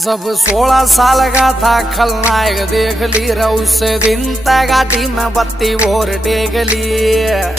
जब सोलह साल का था खलनायक देख ली उस दिन। तय गाड़ी में बत्ती और टेक ली।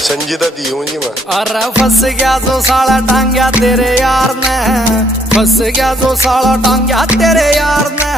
संजीदा दी हूँ जी मैं। अरे फंस गया जो साला टांग्या तेरे यार ने। फंस गया जो साला टांग्या तेरे यार ने।